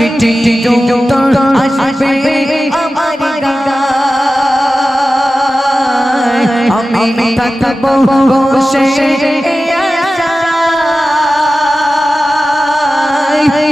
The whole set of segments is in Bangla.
চিঠি উত্তর আসবে আমার গায় আমি থাকব বসে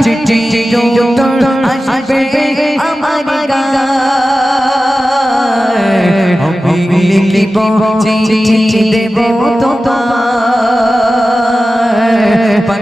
চিঠি উত্তর আসবে আমার গায় আমি লিখিব চিঠি দেব তোমায়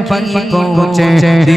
পাখি পৌঁছে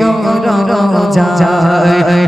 দিও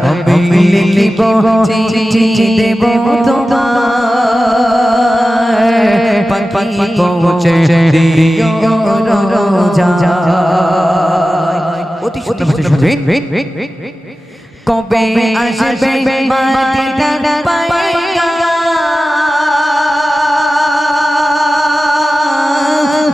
আমি লিখিব চিঠি দেব তোমায়। পাখি পৌঁছে দিও রাজা অতি কবে আসবে মাটিটার পাইয়া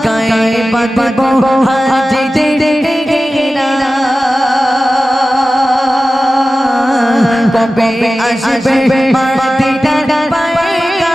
গায়ে বাঁধব হাজিদের কবে আসবে মাটিটার পাইয়া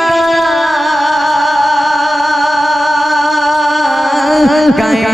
গায়ে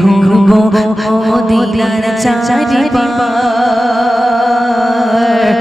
ঘুরবো মদিনার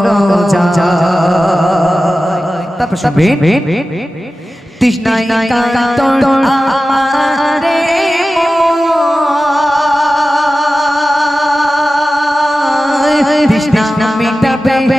রাজা তারপর শুনবেন তৃষ্ণায় কাতর আমারে তৃষ্ণা মিটাবে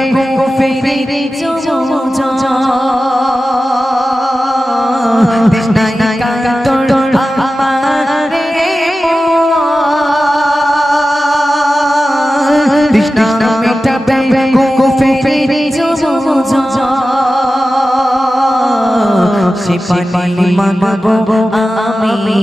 পানি মাগবো আমি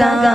রাজা।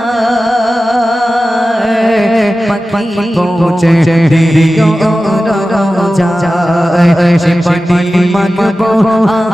সে পানি মাগবো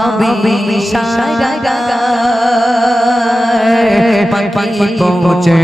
আমি সারা পাখি পৌঁছে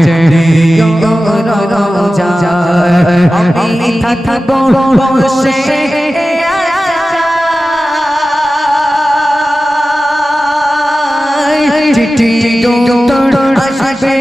চিঠি আসবে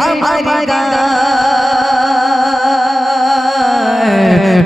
আমার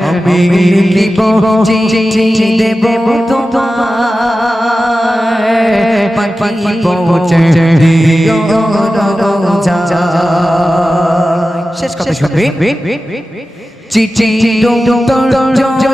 আমি লিখিব চিঠি দেব তোমায় পাখি পৌঁছে দিও রাজা শেষ কথা শুনবে চিঠি উত্তর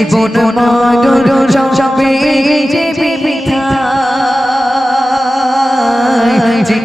জীবন মরণ সবে যে বিবিধা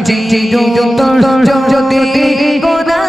চিঠি যদি গোনা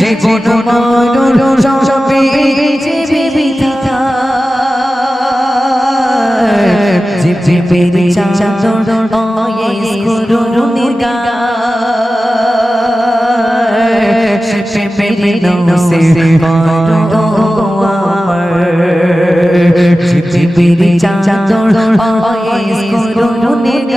জীবন মরণ সবে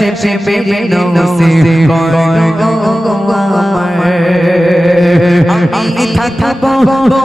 সে পেপে নৌসে আমি থাকব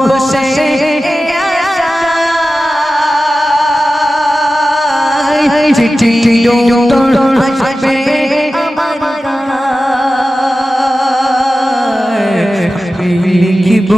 বসে চিঠি আসবে লিখিব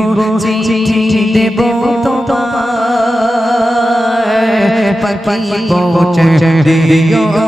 পাখি পৌঁছে দিও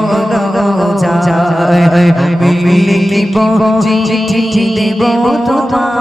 আমি লিখিব চিঠি দেব তোমায়।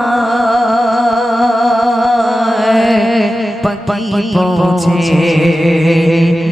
পাখি পৌঁছে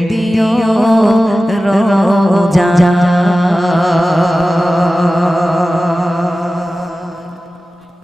দিও রোজায়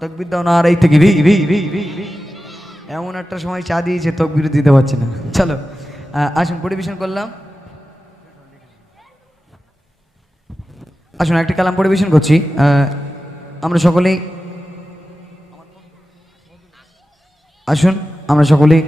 তকবির দাও না আর এই থেকে রি রি রি রি রি। এমন একটা সময় চা দিয়েছে তকবির দিতে পারছি না। চলো আসুন পরিবেশন করলাম। আসুন একটি কালাম পরিবেশন করছি। আমরা সকলেই আসুন আমরা সকলেই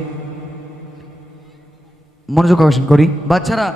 মনোযোগ আকর্ষণ করি। বাচ্চারা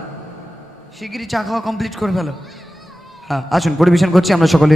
শিগগিরই চা খাওয়া কমপ্লিট করে ফেলো। হ্যাঁ আসুন পরিবেশন করছি আমরা সকলে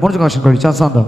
মনোযোগ আকর্ষণ করি। চা সান দাও।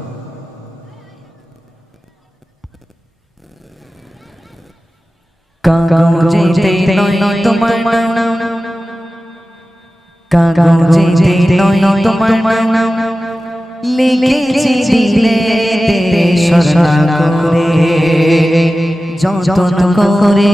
কাগজেতে নয় তোমার নাম। কাগজেতে নয় তোমার নাম। লিখেছি দিলে সরনা করে। যতন করে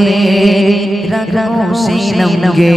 রাখব সেই নামকে।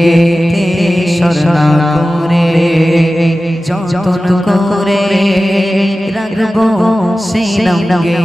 সরনা করে। যতন করে রাখব সেই নামকে।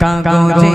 কাগজে নয় তোমার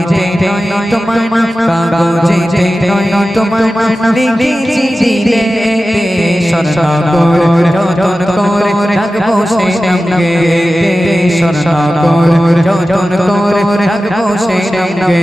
কাগজে নয় তোমার লিখেছি দিলে। সরসাগর যতন করে রাখব সেই নামকে। সরসাগর যতন করে রাখব সেই নামকে।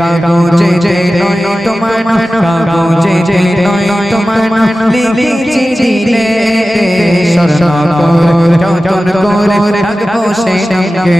কাগজে নয় তোমার কাগজে নয় তোমার লিখেছি দিলে সরসাগর যতন করে রাখব সেই নামকে।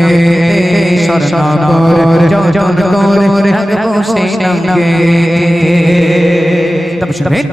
সরসাগর যতন করে রাখব সেই নামকে। তবে শুনবেন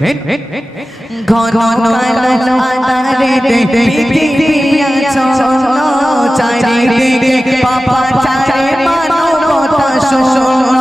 ঘন কালো আধারে পৃথিবী আচ্ছন্ন চারিদিকে পাপা চারে মানবতা শূন্য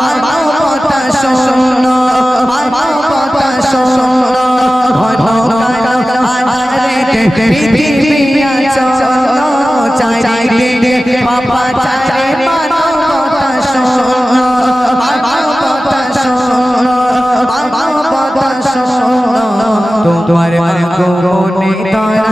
মানবতা তোমার গোপনে তারা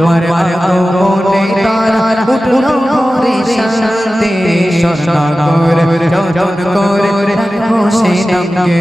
তোমার গোপনে তারা উঠল রে শান্তি সরসাগর যতন করে রাখব সেই নামকে।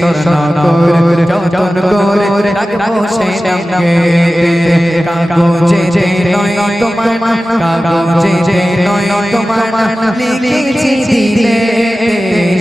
সরসাগর যতন করে রাখব সেই নামকে। কাগজে যে নয় তোমার কাগজে যে নয় তোমার লিখেছি দিলে।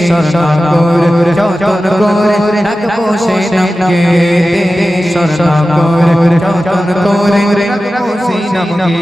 সরসাগর যতন করে রাখব সেই নামকে। সরসাগর যতন করে রাখব সেই নামকে।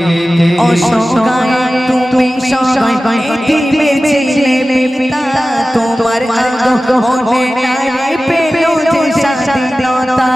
অসংখ্যায় তুমি সবাই দিবে ছেলে পিতা, তোমার আগমনে নারী পেল যে স্বাধীনতা।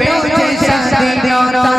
পেল যে স্বাধীনতা,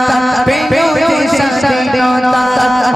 পেল যে স্বাধীনতা।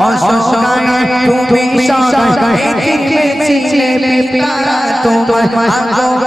অসংখ্যায় তুমি সবাই দিবে ছেলে পিতা, তোমার আগমনে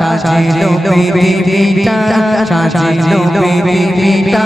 সাজিলো পৃথিবীটা সাজিলো পৃথিবীটা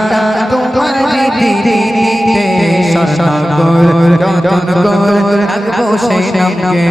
তোমার দিদিতে সরসাগর যতন করে রাখব সেই নামকে।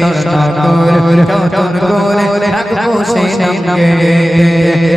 সরসাগর যতন করে রাখব সেই নামকে।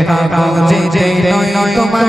কাগজে যে নয় তোমার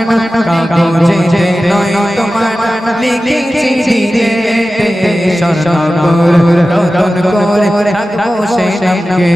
কাগজে যে নয়, তোমার লিখেছি দিলে সরসাগর যতন করে রাখব সেই নামকে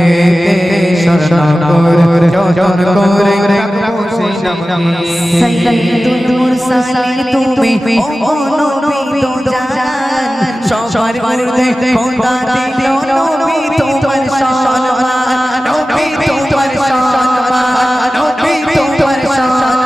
সরসাগর যতন করে রাখব সেই নামকে সাইয়্যিদুল মুরসালিন তুমি ও নবী তো জান সবার মধ্যে খোদা দিল নবী তোমার সম্মান নবী তোমার সম্মান নবী তোমার সম্মান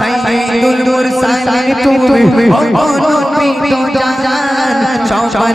সাইয়্যিদুল মুরসালিন তুমি ও নবী তো জান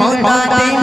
সবার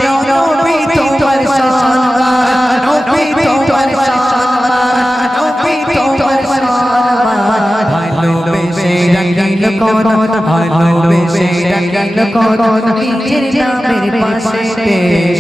কত ভালোবেসে ডাকিল কত নিজের নামের পাশে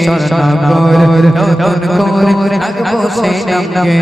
শরণাগর যতন করে রাখব সে নামকে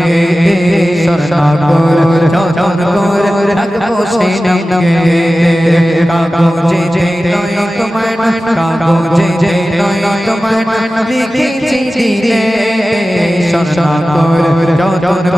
শরণাগর যতন করে রাখব সে নামকে কাগজে যে নয় তোমার কাগজে যে নয় তোমার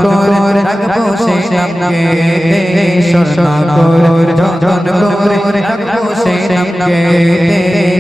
করে রাখব সে নামকে শরণাগর যতন করে রাখব সে নামকে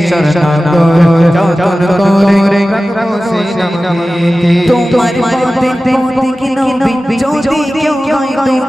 শরণাগর যতন করে রাখব সে নামকে তোমার পথে পথে নবী যদি কেউ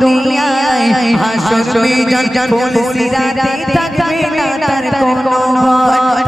দুনিয়ায় হাসর মিজান বলছি রাতে থাকবে না তার কোনো ভয়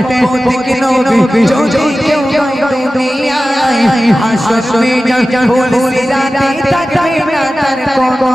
পথে নবী যদি কেউ হয় দুনিয়ায় হাসর মিজান বলছি রাতে থাকবে না তার কোনো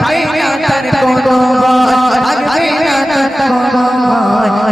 থাকবে না তার কোনো থাকবে না তার কোনো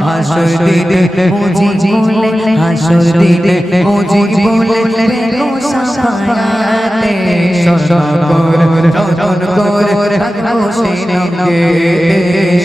হাসর দিনে মুজি বলে হাসর দিনে মুজি বলে বেগো সাফায়াতে সরগর যতন করে রাখব সে নামকে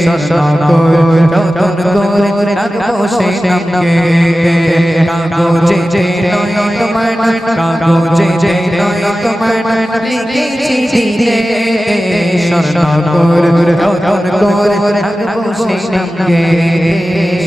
সরগর যতন করে রাখব সে কাগজে যে নয় তোমার কাগজে যে নয় তোমার লিখেছি দিলে সরগর যতন করে রাখব সে নামকে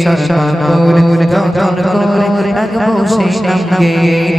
সরগর যতন করে থাকব সেই নামকে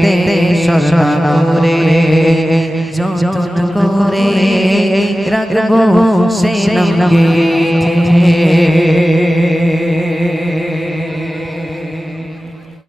দেতে সর্বাপুরে যতন করে রাখব সেই নামকে